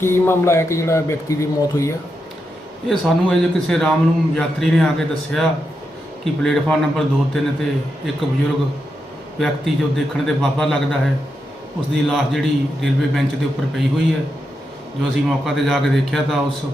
ਕੀ ਮਾਮਲਾ ਹੈ ਕਿ ਜਿਹੜਾ ਵਿਅਕਤੀ ਦੀ ਮੌਤ ਹੋਈ ਆ? ਇਹ ਸਾਨੂੰ ਇਹ ਜੇ ਕਿਸੇ ਰਾਮ ਨੂੰ ਯਾਤਰੀ ਨੇ ਆ ਕੇ ਦੱਸਿਆ ਕਿ ਪਲੇਟਫਾਰਮ ਨੰਬਰ 2 3 ਤੇ ਇੱਕ ਬਜ਼ੁਰਗ ਵਿਅਕਤੀ ਜੋ ਦੇਖਣ ਦੇ ਬਾਬਾ ਲੱਗਦਾ ਹੈ ਉਸ ਦੀ ਲਾਸ਼ ਜਿਹੜੀ ਰੇਲਵੇ ਬੈਂਚ ਦੇ ਉੱਪਰ ਪਈ ਹੋਈ ਹੈ ਜੋ ਅਸੀਂ ਮੌਕਾ ਤੇ ਜਾ ਕੇ ਦੇਖਿਆ ਤਾਂ ਉਸ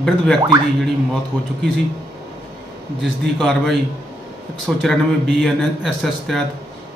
ਬਿਰਧ ਵਿਅਕਤੀ ਦੀ ਜਿਹੜੀ ਮੌਤ ਹੋ ਚੁੱਕੀ ਸੀ ਜਿਸ ਦੀ ਕਾਰਵਾਈ 194 ਬੀਐਨਐਸਐਸ ਤਹਿਤ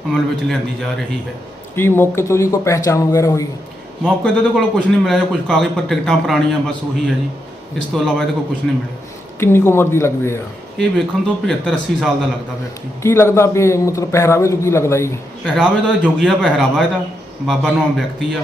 ਅਮਲ ਵਿੱਚ ਲਿਆਂਦੀ ਜਾ ਰਹੀ ਹੈ। ਕੀ ਮੌਕੇ ਤੋਂ ਦੀ ਕੋਈ ਪਹਿਚਾਣ ਵਗੈਰਾ ਹੋਈ ਹੈ? ਮੌਕੇ ਤੇ ਉਹਦੇ ਕੋਲ ਕੁਝ ਨਹੀਂ ਮਿਲਿਆ ਕੁਝ ਕਾਗਜ਼ ਪਰ ਟਿਕਟਾਂ ਪੁਰਾਣੀਆਂ ਬਸ ਉਹੀ ਹੈ ਜੀ। ਇਸ ਤੋਂ ਇਲਾਵਾ ਇਹਦੇ ਕੋਲ ਕੁਝ ਨਹੀਂ ਮਿਲਿਆ। ਕਿੰਨੀ ਕੁ ਉਮਰ ਦੀ ਲੱਗਦੀ ਹੈ ਇਹ ਵੇਖਣ ਤੋਂ 75 80 ਸਾਲ ਦਾ ਲੱਗਦਾ ਵਿਅਕਤੀ। ਕੀ ਲੱਗਦਾ ਵੀ ਮਤਲਬ ਪਹਿਰਾਵੇ ਤੋਂ ਕੀ ਲੱਗਦਾ ਜੀ? ਪਹਿਰਾਵੇ ਦਾ ਜੋਗੀਆ ਪਹਿਰਾਵਾ ਇਹਦਾ। ਬਾਬਾ ਨਾਮ ਵਿਅਕਤੀ ਆ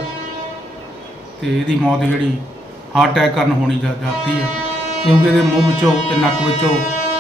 ਤੇ ਇਹਦੀ ਮੌਤ ਜਿਹੜੀ ਹਾਰਟ ਅਟੈਕ ਕਾਰਨ ਹੋਣੀ ਜਾ ਜਾਂਦੀ ਹੈ ਕਿਉਂਕਿ ਇਹਦੇ ਮੂੰਹ ਵਿੱਚੋਂ ਤੇ ਨੱਕ ਵਿੱਚੋਂ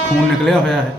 ਖੂਨ ਨਿਕਲਿਆ ਹੋਇਆ ਹੈ।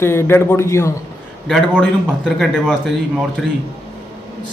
ਤੇ ਡੈੱਡ ਬੋਡੀ ਜੀ ਹਾਂ ਡੈੱਡ ਬੋਡੀ ਨੂੰ 72 ਘੰਟੇ ਵਾਸਤੇ ਜੀ ਮੋਰਚਰੀ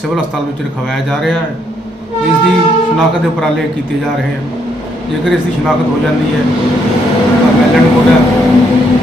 ਸਿਵਲ ਹਸਪਤਾਲ ਵਿੱਚ ਰਖਵਾਇਆ ਜਾ ਰਿਹਾ ਹੈ। ਇਸ ਦੀ ਸ਼ਨਾਖਤ ਦੇ ਉਪਰਾਲੇ ਕੀਤੇ ਜਾ ਰਹੇ ਹਨ। ਜੇਕਰ ਇਸ ਦੀ ਸ਼ਨਾਖਤ ਹੋ ਜਾਂਦੀ ਹੈ ਤਾਂ ਮੈਲਨ ਕੋਦਾ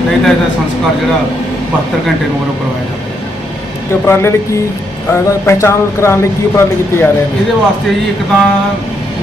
ਨਹੀਂ ਤਾਂ ਇਹਦਾ ਸੰਸਕਾਰ ਜਿਹੜਾ 72 ਘੰਟੇ ਮਗਰੋਂ ਕਰਵਾਇਆ ਜਾਵੇਗਾ ਤੇ ਉਪਰਾਲੇ ਲਈ ਕੀ ਇਹਦਾ ਪਹਿਚਾਣ ਕਰਾਉਣ ਲਈ ਕੀ ਉਪਰਾਲੇ ਕੀਤੇ ਜਾ ਰਹੇ ਨੇ? ਇਹਦੇ ਵਾਸਤੇ ਜੀ ਇੱਕ ਤਾਂ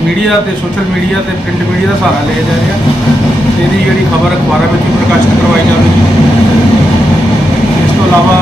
ਮੀਡੀਆ ਤੇ ਸੋਸ਼ਲ ਮੀਡੀਆ ਤੇ ਪ੍ਰਿੰਟ ਮੀਡੀਆ ਦਾ ਸਹਾਰਾ ਲਿਆ ਜਾ ਰਿਹਾ। ਇਹਦੀ ਜਿਹੜੀ ਖਬਰ ਅਖਬਾਰਾਂ ਵਿੱਚ ਵੀ ਪ੍ਰਕਾਸ਼ਿਤ ਕਰਵਾਈ ਜਾਵੇਗੀ ਇਸ ਤੋਂ ਇਲਾਵਾ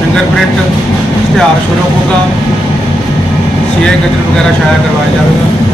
ਫਿੰਗਰਪ੍ਰਿੰਟ ਇਸ਼ਤਿਹਾਰ ਸ਼ੁਰੂ ਹੋਗਾ ਸੀਆਈ ਗਜਰ ਵਗੈਰਾ ਸ਼ਾਇਆ ਕਰਵਾਇਆ ਜਾਵੇਗਾ।